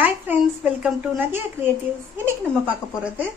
Hi friends welcome to Nadiya creatives இன்றைக்கி நம்ம பார்க்க போகிறது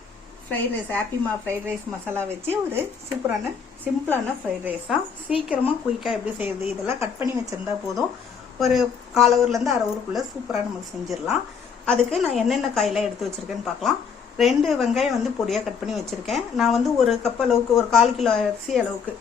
ஃப்ரைட் ரைஸ் ஹாப்பிமா ஃப்ரைட் ரைஸ் மசாலா வச்சு ஒரு சூப்பரான சிம்பிளான ஃப்ரைட் ரைஸ் தான் சீக்கிரமாக குயிக்காக எப்படி செய்யுது இதெல்லாம் கட் பண்ணி வச்சுருந்தா போதும். ஒரு கால் ஹவர்லேருந்து அரை ஊருக்குள்ளே சூப்பராக நமக்கு செஞ்சிடலாம். அதுக்கு நான் என்னென்ன காயெல்லாம் எடுத்து வச்சுருக்கேன்னு பார்க்கலாம். ரெண்டு வெங்காயம் வந்து பொடியாக கட் பண்ணி வச்சுருக்கேன். நான் வந்து ஒரு கப் அளவுக்கு ஒரு கால் கிலோ அரிசி அளவுக்கு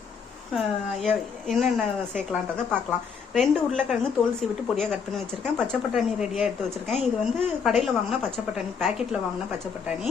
எ- என்னென்ன சேர்க்கலான்றதை பார்க்கலாம். ரெண்டு உருளைக்கிழங்கு தோல் சீவிட்டு பொடியாக கட் பண்ணி வச்சுருக்கேன். பச்சை பட்டாணி ரெடியாக எடுத்து வச்சுருக்கேன். இது வந்து கடையில் வாங்கினா பச்சை பட்டாணி பேக்கெட்டில் வாங்கினா பச்சை பட்டாணி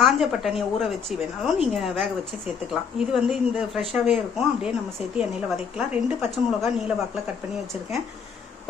காஞ்ச பட்டாணியை ஊற வச்சு வேணாலும் நீங்கள் வேக வச்சு சேர்த்துக்கலாம். இது வந்து இந்த ஃப்ரெஷ்ஷாகவே இருக்கும். அப்படியே நம்ம சேர்த்து எண்ணெயில் வதக்கலாம் ரெண்டு பச்சை மிளகா நீல வாக்கில் கட் பண்ணி வச்சுருக்கேன்.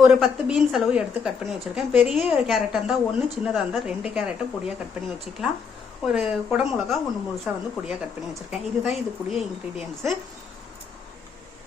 ஒரு பத்து பீன்ஸ் அளவு எடுத்து கட் பண்ணி வச்சுருக்கேன். பெரிய கேரட்டாக இருந்தால் ஒன்று சின்னதாக இருந்தால் ரெண்டு கேரட்டை பொடியாக கட் பண்ணி வச்சுக்கலாம். ஒரு குடமிளகா ஒன்று முழுசாக வந்து பொடியாக கட் பண்ணி வச்சுருக்கேன். இதுதான் இது இதுக்குரிய இன்க்ரீடியன்ஸு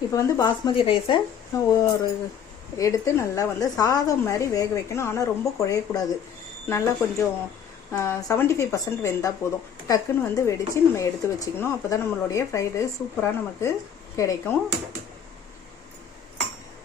இப்போ வந்து பாஸ்மதி ரைஸை ஒரு எடுத்து நல்லா வந்து சாதம் மாதிரி வேக வைக்கணும். ஆனால் ரொம்ப குழையக்கூடாது. நல்லா கொஞ்சம் செவன்ட்டி ஃபைவ் பர்சன்ட் வெந்தால் போதும். டக்குன்னு வந்து வெடித்து நம்ம எடுத்து வச்சுக்கணும். அப்போ தான் நம்மளுடைய ஃப்ரைட் ரைஸ் சூப்பராக நமக்கு கிடைக்கும்.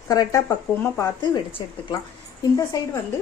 கரெக்டாக பக்குவமாக பார்த்து வெடித்து எடுத்துக்கலாம். இந்த சைடு வந்து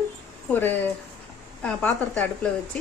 ஒரு பாத்திரத்தை அடுப்பில் வச்சு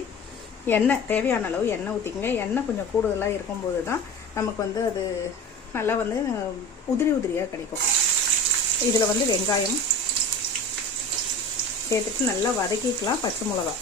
எண்ணெய் தேவையான அளவு எண்ணெய் ஊற்றிக்கங்க எண்ணெய் கொஞ்சம் கூடுதலாக இருக்கும்போது தான் நமக்கு வந்து அது நல்லா வந்து உதிரி உதிரியாக கிடைக்கும். இதில் வந்து வெங்காயம் சேர்த்துட்டு நல்லா வதக்கிக்கலாம் பச்சை மிளகா.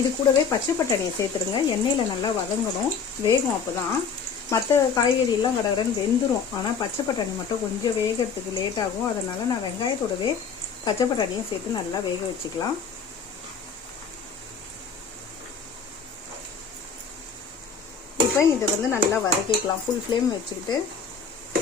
இது கூடவே பச்சை பட்டாணியை சேர்த்துருங்க எண்ணெயில் நல்லா வதங்கணும். வேகும் அப்போ தான் மற்ற காய்கறியெல்லாம் கடகடன்னு வெந்துடும் ஆனால் பச்சை பட்டாணி மட்டும் கொஞ்சம் வேகிறதுக்கு லேட் ஆகும். நான் வெங்காயத்தோடவே பச்சை பட்டாணியும் சேர்த்து நல்லா வேக வச்சுக்கலாம். இப்போ இதை வந்து நல்லா வதக்கிக்கலாம். ஃபுல் ஃப்ளேம் வச்சுக்கிட்டு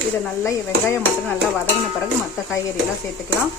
இதை நல்லா வெங்காயம் மட்டும் நல்லா வதங்கின பிறகு மற்ற காய்கறியெல்லாம் சேர்த்துக்கலாம்.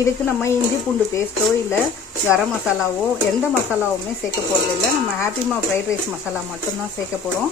இதுக்கு நம்ம இஞ்சி பூண்டு பேஸ்ட்டோ இல்லை கரம் மசாலாவோ எந்த மசாலாவுமே சேர்க்க போகிறது இல்லை. நம்ம ஹாப்பிமா ஃப்ரைட் ரைஸ் மசாலா மட்டும்தான் சேர்க்க போகிறோம்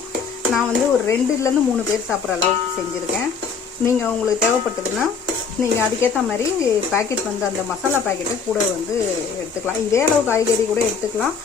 நான் வந்து ஒரு ரெண்டுலேருந்து மூணு பேர் சாப்பிட்ற அளவுக்கு செஞ்சுருக்கேன். நீங்கள் உங்களுக்கு தேவைப்பட்டதுன்னா நீங்கள் அதுக்கேற்ற மாதிரி பேக்கெட் வந்து அந்த மசாலா பேக்கெட்டை கூட வந்து எடுத்துக்கலாம். இதே அளவு காய்கறி கூட எடுத்துக்கலாம்.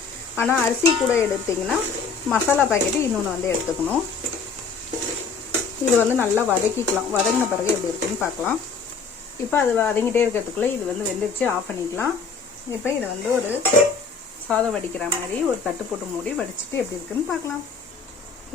ஆனால் அரிசி கூட எடுத்திங்கன்னா மசாலா பேக்கெட்டு இன்னொன்று வந்து எடுத்துக்கணும். இது வந்து நல்லா வதக்கிக்கலாம். வதங்கின பிறகு எப்படி இருக்குன்னு பார்க்கலாம். இப்போ அது வதங்கிட்டே இருக்கிறதுக்குள்ளே இது வந்து வெந்துருச்சு ஆஃப் பண்ணிக்கலாம். இப்போ இதை வந்து ஒரு சாதம் வடிக்கிற மாதிரி ஒரு தட்டு போட்டு மூடி வடிச்சிட்டு எப்படி இருக்குன்னு பார்க்கலாம்.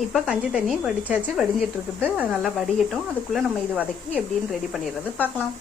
இப்போ கஞ்சி தண்ணி வடித்தாச்சு வடிஞ்சிட்டு இருக்குது. அது நல்லா வடிகட்டும் அதுக்குள்ளே நம்ம இது வதக்கி எப்படின்னு ரெடி பண்ணிடுறது பார்க்கலாம்.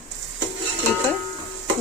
இப்போ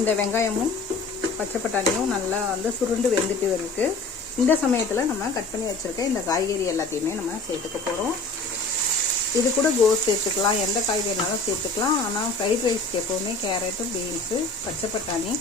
இந்த வெங்காயமும் பச்சை பட்டாணியும் நல்லா வந்து சுருண்டு வெந்துட்டு இருக்குது இந்த சமயத்தில் நம்ம கட் பண்ணி வச்சுருக்க இந்த காய்கறி எல்லாத்தையுமே நம்ம சேர்த்துக்க போகிறோம் இது கூட கோஸ் சேர்த்துக்கலாம் எந்த காய்கறினாலும் சேர்த்துக்கலாம். ஆனால் ஃப்ரைட் ரைஸ்க்கு எப்போவுமே கேரட்டு பீன்ஸு பச்சை பட்டாணி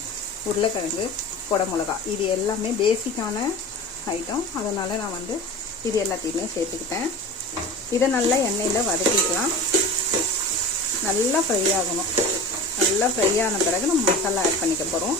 உருளைக்கிழங்கு குடமிளகா. இது எல்லாமே பேசிக்கான ஐட்டம் அதனால் நான் வந்து இது எல்லாத்தையுமே சேர்த்துக்கிட்டேன். இதை நல்லா எண்ணெயில் வதக்கிக்கலாம். நல்லா ஃப்ரை ஆகணும். நல்லா ஃப்ரை ஆன பிறகு நம்ம மசாலா ஆட் பண்ணிக்க போகிறோம்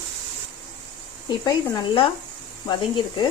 இப்போ இது நல்லா வதங்கியிருக்கு.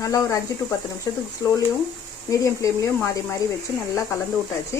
நல்லா ஒரு அஞ்சு டு பத்து நிமிஷத்துக்கு ஸ்லோலியும் மீடியம் ஃப்ளேம்லேயும் மாறி மாறி வச்சு நல்லா கலந்து விட்டாச்சு.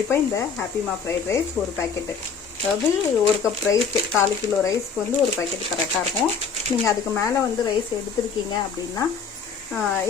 இப்போ இந்த ஹாப்பிமா ஃப்ரைட் ரைஸ் ஒரு பேக்கெட்டு அதாவது ஒரு கப் ரைஸ் காலு கிலோ ரைஸ்க்கு வந்து ஒரு பேக்கெட் கரெக்டாக இருக்கும். நீங்கள் அதுக்கு மேலே வந்து ரைஸ் எடுத்துருக்கீங்க அப்படின்னா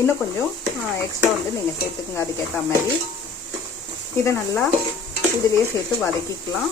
இன்னும் கொஞ்சம் எக்ஸ்ட்ரா வந்து நீங்கள் சேர்த்துக்குங்க. அதுக்கேற்ற மாதிரி. இதை நல்லா இதுலேயே சேர்த்து வதக்கிக்கலாம்.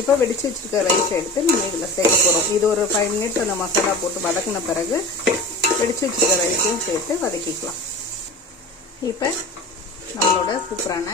இப்போ வெடிச்சு வச்சிருக்க ரைஸ் எடுத்து நம்ம இதில் சேர்க்க போகிறோம் இது ஒரு ஃபைவ் மினிட்ஸ் அந்த மசாலா போட்டு வதக்கின பிறகு வெடிச்சு வச்சுருக்க ரைஸையும் சேர்த்து வதக்கிக்கலாம். இப்போ நம்மளோட சூப்பரான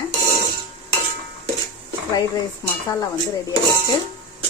ஃப்ரைட் ரைஸ் மசாலா வந்து ரெடி ஆகிடுச்சு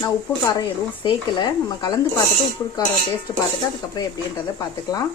நான் உப்பு காரம் எதுவும் சேர்க்கல. நம்ம கலந்து பார்த்துட்டு உப்பு காரம் டேஸ்ட் பார்த்துட்டு அதுக்கப்புறம் எப்படின்றத பார்த்துக்கலாம்.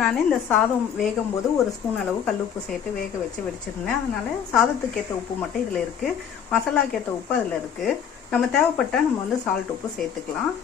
நான் இந்த சாதம் வேகும் போது ஒரு ஸ்பூன் அளவு கல் உப்பு சேர்த்து வேக வச்சு வெடிச்சிருந்தேன். அதனால் சாதத்துக்கு ஏற்ற உப்பு மட்டும் இதில் இருக்குது மசாலாக்கு ஏற்ற உப்பு அதில் இருக்குது நம்ம தேவைப்பட்டால் நம்ம வந்து சால்ட் உப்பு சேர்த்துக்கலாம்.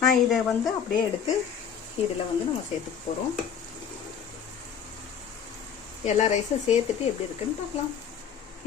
நான் இதை வந்து அப்படியே எடுத்து இதில் வந்து நம்ம சேர்த்துக்க போகிறோம். எல்லா ரைஸும் சேர்த்துட்டு எப்படி இருக்குன்னு பார்க்கலாம்.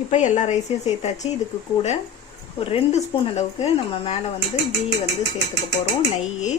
இப்போ எல்லா ரைஸையும் சேர்த்தாச்சு. இதுக்கு கூட ஒரு ரெண்டு ஸ்பூன் அளவுக்கு நம்ம மேலே வந்து கீ வந்து சேர்த்துக்க போகிறோம். நெய்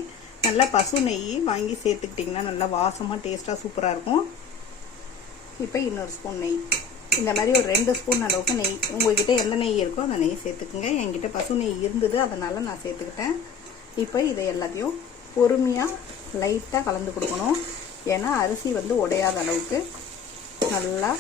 நல்லா பசு நெய் வாங்கி சேர்த்துக்கிட்டிங்கன்னா நல்லா வாசமாக டேஸ்ட்டாக சூப்பராக இருக்கும். இப்போ இன்னொரு ஸ்பூன் நெய். இந்த மாதிரி ஒரு ரெண்டு ஸ்பூன் அளவுக்கு நெய். உங்கள்கிட்ட எந்த நெய் இருக்கோ அந்த நெய் சேர்த்துக்குங்க. என்கிட்ட பசு நெய் இருந்தது அதனால் நான் சேர்த்துக்கிட்டேன். இப்போ இதை எல்லாத்தையும் பொறுமையாக லைட்டாக கலந்து கொடுக்கணும். ஏன்னா அரிசி வந்து உடையாத அளவுக்கு நல்லா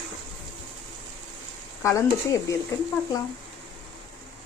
கலந்துட்டு எப்படி இருக்குன்னு பார்க்கலாம்.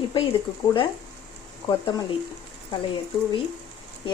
இப்போ இதுக்கு கூட கொத்தமல்லி தலையை தூவி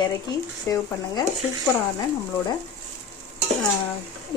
இறக்கி சேவ் பண்ணுங்கள் சூப்பரான நம்மளோட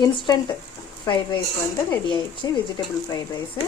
இன்ஸ்டன்ட் ஃப்ரைட் ரைஸ் வந்து ரெடி ஆயிடுச்சு. வெஜிடபிள் ஃப்ரைட் ரைஸு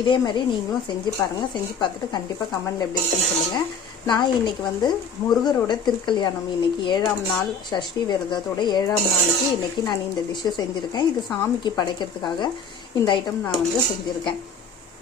இதே மாதிரி நீங்களும் செஞ்சு பாருங்கள் செஞ்சு பார்த்துட்டு கண்டிப்பாக கமெண்டில் எப்படி இருக்குன்னு சொல்லுங்கள் நான் இன்னைக்கு வந்து முருகரோட திருக்கல்யாணம். இன்றைக்கி ஏழாம் நாள் சஷ்டி விரதத்தோட ஏழாம் நாளைக்கு இன்றைக்கி நான் இந்த டிஷ்ஷை செஞ்சுருக்கேன். இது சாமிக்கு படைக்கிறதுக்காக இந்த ஐட்டம் நான் வந்து செஞ்சுருக்கேன்.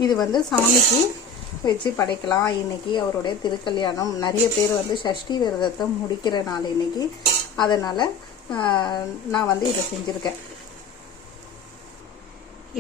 இது வந்து சாமிக்கு வச்சு படைக்கலாம். இன்றைக்கி அவருடைய திருக்கல்யாணம். நிறைய பேர் வந்து சஷ்டி விரதத்தை முடிக்கிற நாள் இன்றைக்கி அதனால் நான் வந்து இதை செஞ்சுருக்கேன்.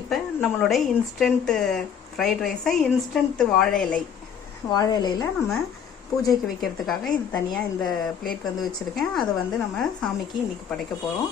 இப்போ நம்மளோட இன்ஸ்டன்ட்டு ஃப்ரைட் ரைஸை இன்ஸ்டன்ட் வாழை இலை. வாழை இலையில் நம்ம பூஜைக்கு வைக்கிறதுக்காக இது தனியாக இந்த பிளேட் வந்து வச்சுருக்கேன். அதை வந்து நம்ம சாமிக்கு இன்றைக்கி படைக்க போகிறோம்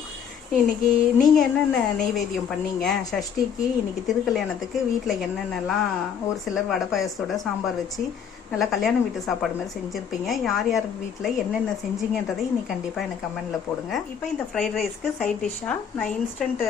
இன்றைக்கி நீங்கள் என்னென்ன நெய்வேத்தியம் பண்ணீங்க? சஷ்டிக்கு இன்றைக்கி திருக்கல்யாணத்துக்கு வீட்டில் என்னென்னலாம் ஒரு சிலர் வடை பாயசத்தோட சாம்பார் வச்சு நல்லா கல்யாண வீட்டு சாப்பாடு மாதிரி செஞ்சுருப்பீங்க. யார் யார் வீட்டில் என்னென்ன செஞ்சீங்கன்றதை இன்னைக்கு கண்டிப்பாக எனக்கு கமெண்டில் போடுங்க. இப்போ இந்த ஃப்ரைட் ரைஸ்க்கு சைட் டிஷ்ஷாக நான் இன்ஸ்டன்ட்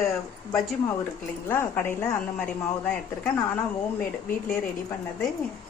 பஜ்ஜி மாவு இருக்கு இல்லைங்களா கடையில் அந்த மாதிரி மாவு தான் எடுத்திருக்கேன். நானாக ஹோம் மேடு வீட்டிலேயே ரெடி பண்ணது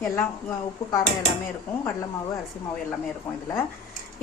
எல்லாம் உப்பு காரம் எல்லாமே இருக்கும். கடலை மாவு அரிசி மாவு எல்லாமே இருக்கும் இதில்.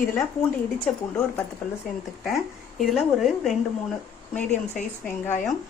இதில் பூண்டு இடித்த பூண்டு ஒரு பத்து பல்லு சேர்த்துக்கிட்டேன். இதில் ஒரு ரெண்டு மூணு மீடியம் சைஸ் வெங்காயம்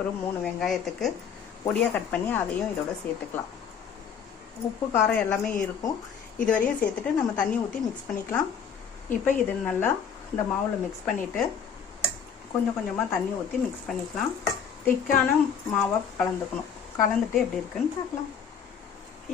ஒரு மூணு வெங்காயத்துக்கு பொடியாக கட் பண்ணி அதையும் இதோட சேர்த்துக்கலாம். உப்பு காரம் எல்லாமே இருக்கும். இது வரையும் சேர்த்துட்டு நம்ம தண்ணி ஊற்றி மிக்ஸ் பண்ணிக்கலாம். இப்போ இது நல்லா இந்த மாவில் மிக்ஸ் பண்ணிவிட்டு கொஞ்சம் கொஞ்சமாக தண்ணி ஊற்றி மிக்ஸ் பண்ணிக்கலாம். திக்கான மாவை கலந்துக்கணும். கலந்துட்டு எப்படி இருக்குன்னு பார்க்கலாம்.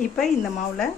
இப்போ இந்த மாவில்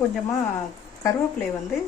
கொஞ்சமாக கருவேப்பிலை வந்து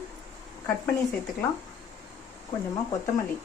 கட் பண்ணி சேர்த்துக்கலாம். கொஞ்சமாக கொத்தமல்லி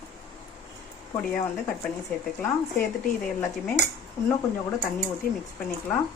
பொடியாக வந்து கட் பண்ணி சேர்த்துக்கலாம். சேர்த்துட்டு இது எல்லாத்தையுமே இன்னும் கொஞ்சம் கூட தண்ணி ஊற்றி மிக்ஸ் பண்ணிக்கலாம்.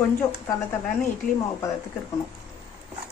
கொஞ்சம் தலை தலைன்னு இட்லி மாவு பதத்துக்கு இருக்கணும்.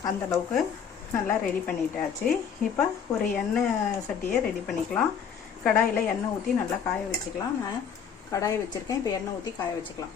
அந்த அளவுக்கு நல்லா ரெடி பண்ணிட்டாச்சு. இப்போ ஒரு எண்ணெய் சட்டியை ரெடி பண்ணிக்கலாம். கடாயில் எண்ணெய் ஊற்றி நல்லா காய வச்சுக்கலாம். நான் கடாய் வச்சுருக்கேன். இப்போ எண்ணெய் ஊற்றி காய வச்சுக்கலாம்.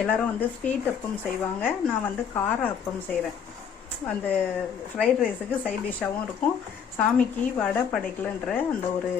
எல்லோரும் வந்து ஸ்வீட் அப்பம் செய்வாங்க. நான் வந்து கார அப்பம் செய்கிறேன் அந்த ஃப்ரைட் ரைஸுக்கு சைட் டிஷ்ஷாகவும் இருக்கும். சாமிக்கு வடை படைக்கலன்ற அந்த ஒரு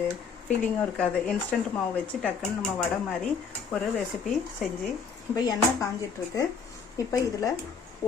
ஃபீலிங்கும் இருக்காது. இன்ஸ்டன்ட் மாவு வச்சு டக்குன்னு நம்ம வடை மாதிரி ஒரு ரெசிபி செஞ்சு இப்போ எண்ணெய் காஞ்சிட்ருக்கு. இப்போ இதில்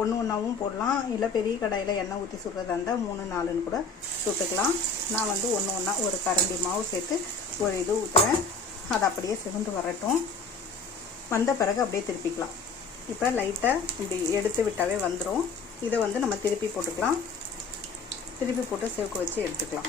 ஒன்று ஒன்றாவும் போடலாம். இல்லை பெரிய கடாயில் எண்ணெய் ஊற்றி சுடுறதா இருந்தால் மூணு நாலுன்னு கூட சுட்டுக்கலாம். நான் வந்து ஒன்று ஒன்றா ஒரு கரண்டி மாவு சேர்த்து ஒரு இது ஊற்றுறேன் அது அப்படியே சிவந்து வரட்டும். வந்த பிறகு அப்படியே திருப்பிக்கலாம். இப்போ லைட்டாக இப்படி எடுத்து விட்டாவே வந்துடும் இதை வந்து நம்ம திருப்பி போட்டுக்கலாம். திருப்பி போட்டு சேவுக்கு வச்சு எடுத்துக்கலாம்.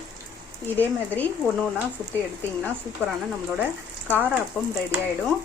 இதே மாதிரி ஒன்று ஒன்றா சுட்டு எடுத்திங்கன்னா சூப்பரான நம்மளோட கார அப்பம் ரெடி ஆகிடும்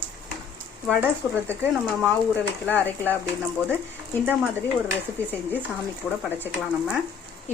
வடை சுடுறதுக்கு நம்ம மாவு ஊற வைக்கலாம் அரைக்கலாம் அப்படின்னும் போது இந்த மாதிரி ஒரு ரெசிபி செஞ்சு சாமி கூட படைச்சிக்கலாம் நம்ம.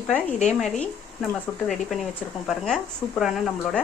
இப்போ இதே மாதிரி நம்ம சுட்டு ரெடி பண்ணி வச்சுருக்கோம் பாருங்கள் சூப்பரான நம்மளோட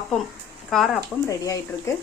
அப்பம் கார அப்பம் ரெடி ஆகிட்டுருக்கு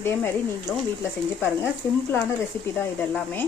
இதே மாதிரி நீங்களும் வீட்டில் செஞ்சு பாருங்கள் சிம்பிளான ரெசிபி தான் இது எல்லாமே.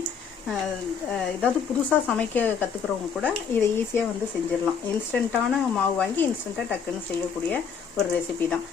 ஏதாவது புதுசாக சமைக்க கற்றுக்கிறவங்க கூட இதை ஈஸியாக வந்து செஞ்சிடலாம். இன்ஸ்டண்ட்டான மாவு வாங்கி இன்ஸ்டண்ட்டாக டக்குன்னு செய்யக்கூடிய ஒரு ரெசிபி தான்.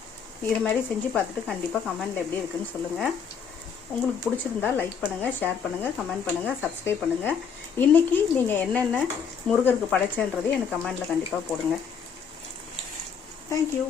இது மாதிரி செஞ்சு பார்த்துட்டு கண்டிப்பாக கமெண்டில் எப்படி இருக்குன்னு சொல்லுங்கள் உங்களுக்கு பிடிச்சிருந்தா லைக் பண்ணுங்கள் ஷேர் பண்ணுங்கள் கமெண்ட் பண்ணுங்கள் சப்ஸ்கிரைப் பண்ணுங்கள் இன்றைக்கி நீங்கள் என்னென்ன முருகருக்கு படைச்சேன்றதையும் எனக்கு கமெண்டில் கண்டிப்பாக போடுங்க. தேங்க்யூ